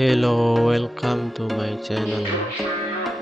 Hello, welcome to my channel.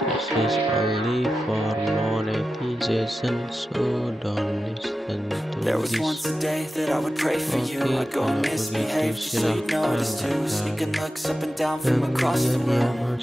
This is only for monetization, so don't listen to There was this. once a day that I would pray for you. I'd go and misbehave just so you'd notice too Sneaking looks up and down from across the room.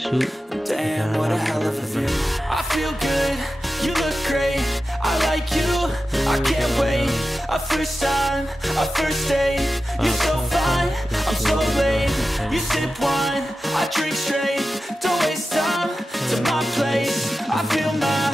Damn, what a hell of a view. I feel good, you look great. I like you, I can't wait. A first time, a first date. You're so fine, I'm so late. You sip wine, I drink straight. Don't waste time. To my place. I feel my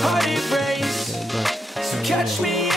heart erase. So catch me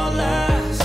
gonna last.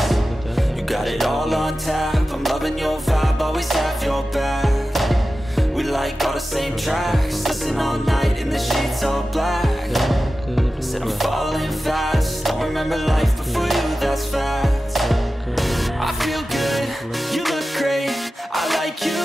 You got it all on tap, I'm loving your vibe, always have your back. We like all the same tracks, listen all night in the sheets all black. Said I'm falling fast, don't remember life before you, that's fact. I feel good, you look great, I like you,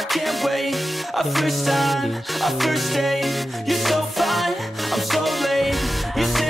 I can't wait. A first time, a first date, you're so fine, I'm so late.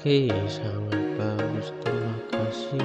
Oke, sangat bagus. Terima kasih.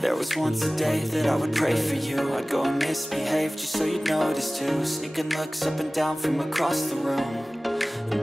There was once a day that I would pray for you I'd go and misbehave just so you'd notice too Sneaking looks up and down from across the room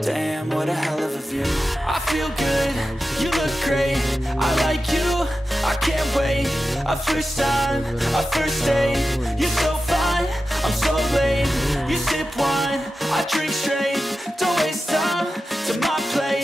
Damn, what a hell of a view. I feel good, you look great. I like you, I can't wait. A first time, a first date. You're so fine, I'm so late. You sip wine, I drink straight. Don't waste time to my place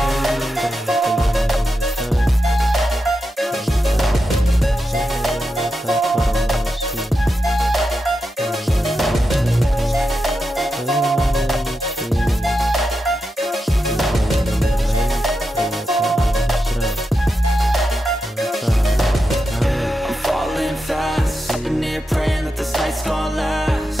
last.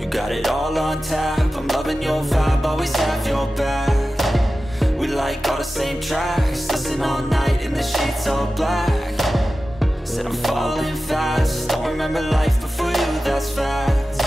You got it all on tap, I'm loving your vibe, always have your back. We like all the same tracks, listen all night in the sheets all black. Said I'm falling fast, don't remember life before you, that's fact.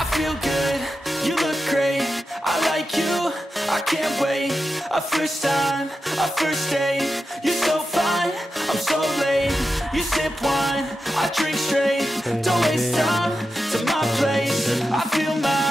I feel good, you look great, I like you, I can't wait. A first time, a first date, you're so fine, I'm so late. You sip wine, I drink straight, don't waste time to my place. I feel my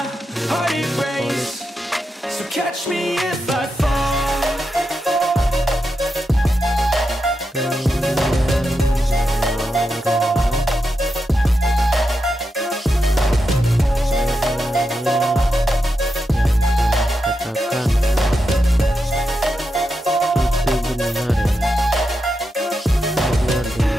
heart erase, so catch me if I fall.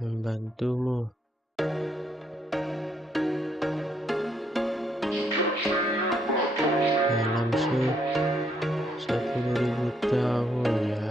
Membantumu. Dalam su 10.000 tahun ya.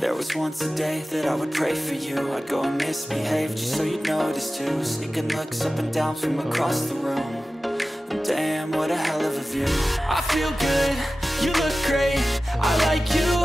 There was once a day that I would pray for you. I'd go and misbehave just so you'd notice too. Sneaking looks up and down from across the room. Damn, what a hell of a view. I feel good, you look great. I like you,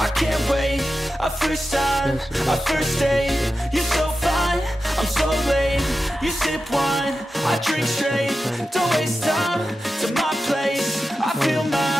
I can't wait. A first time, a first date. You're so fine, I'm so late. You sip wine, I drink straight. Don't waste time. To my place. I feel my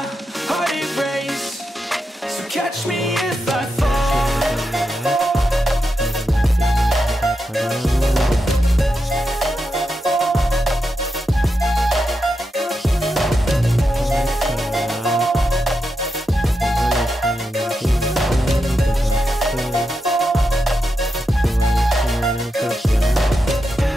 heart erase. So catch me if I fall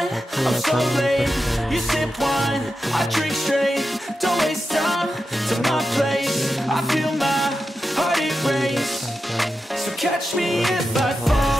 I'm so late You sip wine, I drink straight Don't waste time to my place I feel my heart erase So catch me if I fall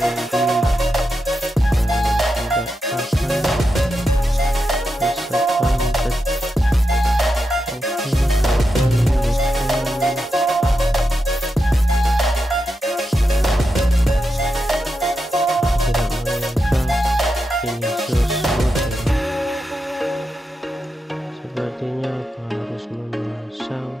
memasang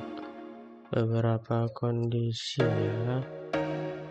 beberapa kondisi ya.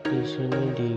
Di sini di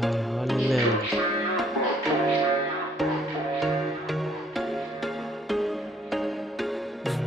Holland.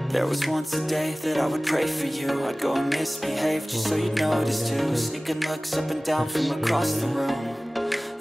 There was once a day that I would pray for you. I'd go and misbehave just so you'd notice too. Sneaking looks up and down from across the room.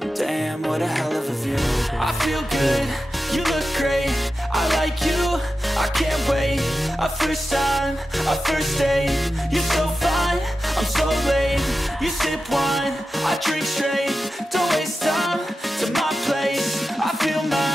And Damn, what a hell of a view. I feel good, you look great. I like you, I can't wait. A first time, a first date. You're so fine, I'm so late. You sip wine, I drink straight. Don't waste time to my place. I feel my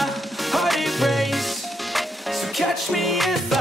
heart erase. So catch me if I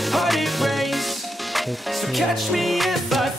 so catch me if I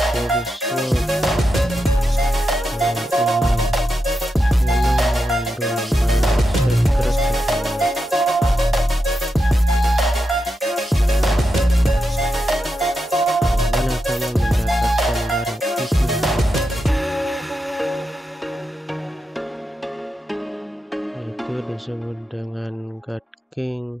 disebut dengan God King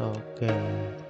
Token.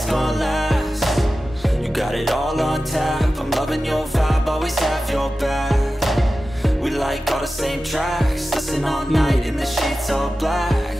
night's gonna last. You got it all on tap. I'm loving your vibe, always have your back. We like all the same tracks, listen all night in the sheets all black.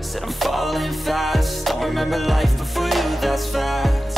Said I'm falling fast, don't remember life before you, that's facts.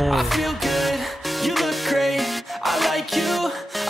I feel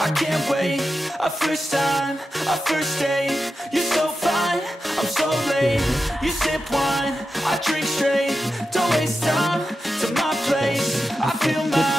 I can't wait. A first time, a first date, you're so fine, I'm so late. You sip wine, I drink straight, don't waste time to my place. I feel my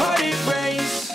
heart erase,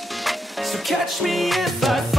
so catch me if I fall.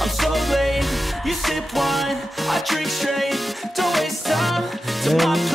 I'm so late You sip wine, I drink straight. Don't waste time. To my